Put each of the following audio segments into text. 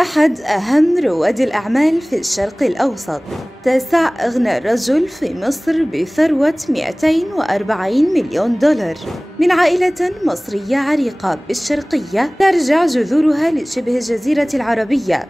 أحد أهم رواد الأعمال في الشرق الأوسط. تاسع أغنى رجل في مصر بثروة 240 مليون دولار. من عائلة مصرية عريقة بالشرقية ترجع جذورها لشبه الجزيرة العربية.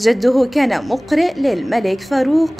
جده كان مقرئ للملك فاروق.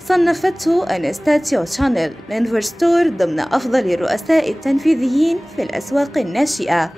صنفته أنستاتيو شانيل لينفرستور ضمن أفضل الرؤساء التنفيذيين في الأسواق الناشئة.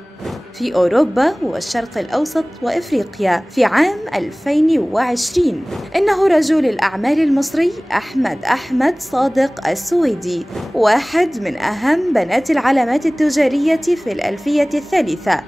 في أوروبا والشرق الأوسط وإفريقيا في عام 2020 إنه رجل الأعمال المصري أحمد أحمد صادق السويدي واحد من أهم بنات العلامات التجارية في الألفية الثالثة.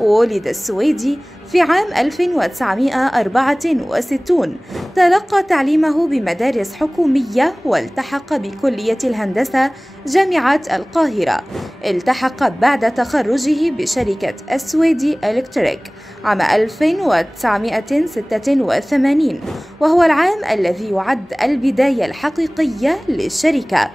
ولد السويدي في عام 1964 تلقى تعليمه بمدارس حكومية والتحق بكلية الهندسة جامعة القاهرة. التحق بعد تخرجه بشركة السويدي إلكتريك عام 1986 وهو العام الذي يعد البداية الحقيقية للشركة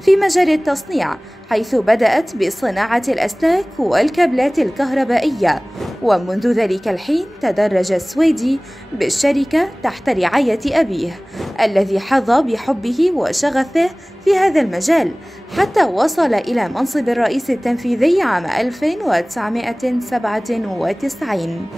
في مجال التصنيع حيث بدأت بصناعة الأسلاك والكابلات الكهربائية. ومنذ ذلك الحين تدرج السويدي بالشركة تحت رعاية أبيه الذي حظى بحبه وشغفه في هذا المجال حتى وصل إلى منصب الرئيس التنفيذي عام 1997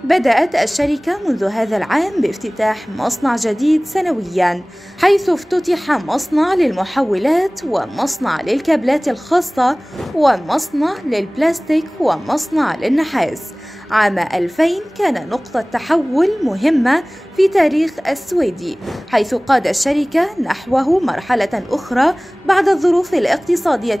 بدأت الشركة منذ هذا العام بافتتاح مصنع جديد سنويا حيث افتتح مصنع للمحولات ومصنع للكابلات الخاصة ومصنع للبلاستيك ومصنع للنحاس. عام 2000 كان نقطة تحول مهمة في تاريخ السويدي حيث قاد الشركة نحوه مرحلة أخرى بعد الظروف الاقتصادية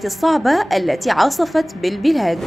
الصعبة التي عاصفت بالبلاد.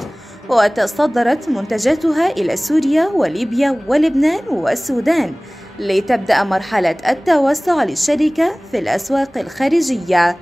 وتصدرت منتجاتها إلى سوريا وليبيا ولبنان والسودان. لتبدأ مرحلة التوسع للشركة في الأسواق الخارجية.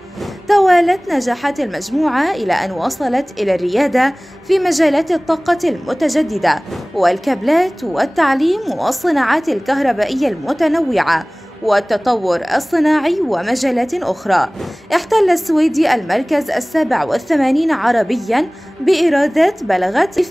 توالت نجاحات المجموعة إلى أن وصلت إلى الريادة في مجالات الطاقة المتجددة والكابلات والتعليم والصناعات الكهربائية المتنوعة والتطور الصناعي ومجالات أخرى. احتل السويدي المركز السابع والثمانين عربيا بإيرادات بلغت 2.76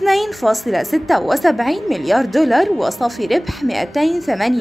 مليار دولار وصافي ربح 238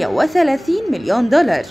مليون دولار.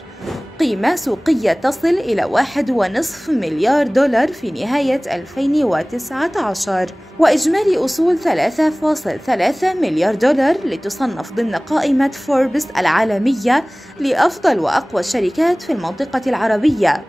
قيمة سوقية تصل إلى واحد ونصف مليار دولار في نهاية 2019 وإجمالي أصول 3.3 مليار دولار لتصنف ضمن قائمة فوربس العالمية لأفضل وأقوى الشركات في المنطقة العربية.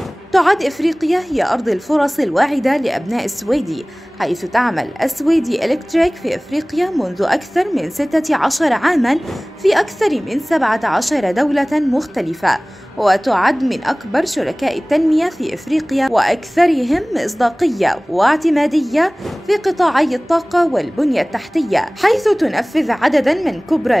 تعد إفريقيا هي أرض الفرص الواعدة لأبناء السويدي حيث تعمل السويدي إلكتريك في إفريقيا منذ أكثر من 16 عاما في أكثر من 17 دولة مختلفة وتعد من أكبر شركاء التنمية في إفريقيا وأكثرهم مصداقية واعتمادية في قطاعي الطاقة والبنية التحتية حيث تنفذ عددا من كبرى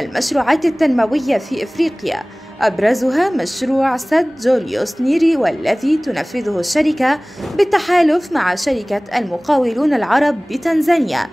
المشروعات التنموية في إفريقيا. أبرزها مشروع سد جوليوس نيري والذي تنفذه الشركة بالتحالف مع شركة المقاولون العرب بتنزانيا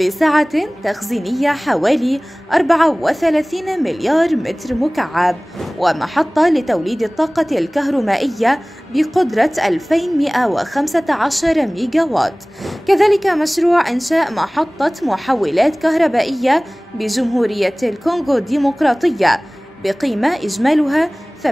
بسعة تخزينية حوالي 34 مليار متر مكعب ومحطة لتوليد الطاقة الكهرومائية بقدرة 2115 ميجا وات كذلك مشروع إنشاء محطة محولات كهربائية بجمهورية الكونغو الديمقراطية بقيمة إجمالها 38.6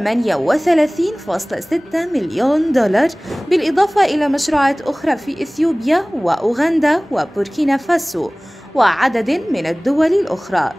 مليون دولار بالإضافة إلى مشروعات أخرى في إثيوبيا وأوغندا وبوركينا فاسو وعدد من الدول الأخرى.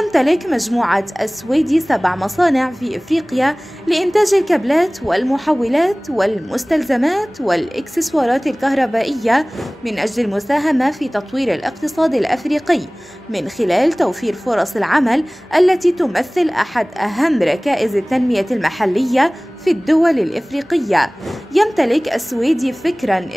تمتلك مجموعة السويدي سبع مصانع في إفريقيا لإنتاج الكابلات والمحولات والمستلزمات والإكسسوارات الكهربائية من أجل المساهمة في تطوير الاقتصاد الأفريقي من خلال توفير فرص العمل التي تمثل أحد أهم ركائز التنمية المحلية في الدول الإفريقية. يمتلك السويدي فكرا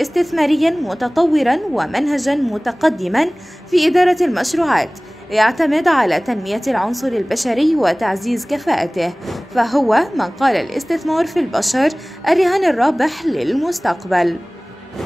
استثماريا متطورا ومنهجا متقدما في إدارة المشروعات يعتمد على تنمية العنصر البشري وتعزيز كفاءته. فهو من قال الاستثمار في البشر الرهان الرابح للمستقبل.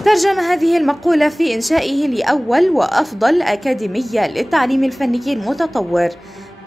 ترجم هذه المقولة في إنشائه لأول وأفضل أكاديمية للتعليم الفني المتطور.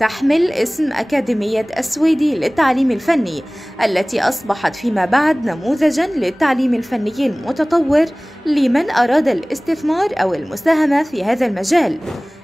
تحمل اسم أكاديمية السويدي للتعليم الفني التي أصبحت فيما بعد نموذجا للتعليم الفني المتطور لمن أراد الاستثمار أو المساهمة في هذا المجال.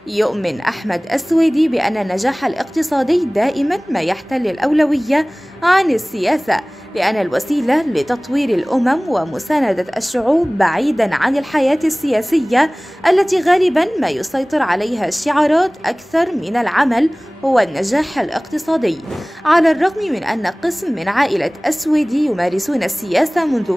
يؤمن أحمد السويدي بأن النجاح الاقتصادي دائما ما يحتل الأولوية عن السياسة لأن الوسيلة لتطوير الأمم ومساندة الشعوب بعيدا عن الحياة السياسية التي غالبا ما يسيطر عليها الشعارات أكثر من العمل هو النجاح الاقتصادي. على الرغم من أن قسم من عائلة السويدي يمارسون السياسة منذ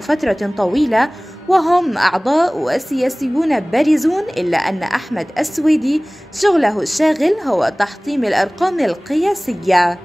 فترة طويلة وهم أعضاء وسياسيون بارزون إلا أن أحمد السويدي شغله الشاغل هو تحطيم الأرقام القياسية.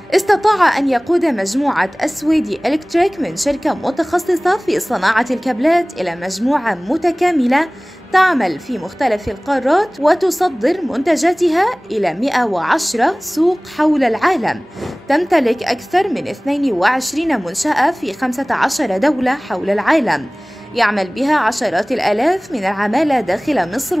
استطاع أن يقود مجموعة أسويدي إلكتريك من شركة متخصصة في صناعة الكابلات إلى مجموعة متكاملة تعمل في مختلف القارات وتصدر منتجاتها إلى 110 سوق حول العالم. تمتلك أكثر من 22 منشأة في 15 دولة حول العالم. يعمل بها عشرات الآلاف من العمالة داخل مصر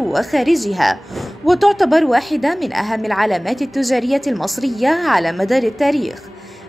وخارجها. وتعتبر واحدة من أهم العلامات التجارية المصرية على مدار التاريخ.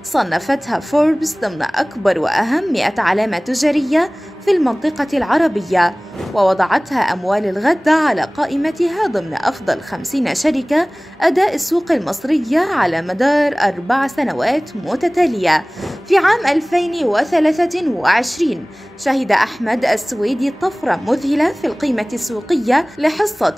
صنفتها فوربس ضمن أكبر وأهم 100 علامة تجارية في المنطقة العربية. ووضعتها أموال الغد على قائمتها ضمن أفضل 50 شركة أداء السوق المصرية على مدار أربع سنوات متتالية. في عام 2023 شهد أحمد السويدي طفرة مذهلة في القيمة السوقية لحصة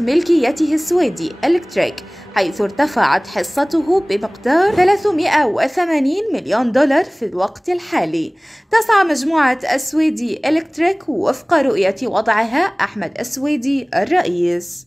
ملكيته السويدي إلكتريك حيث ارتفعت حصته بمقدار 380 مليون دولار في الوقت الحالي. تسعى مجموعة السويدي إلكتريك وفق رؤية وضعها أحمد السويدي الرئيس.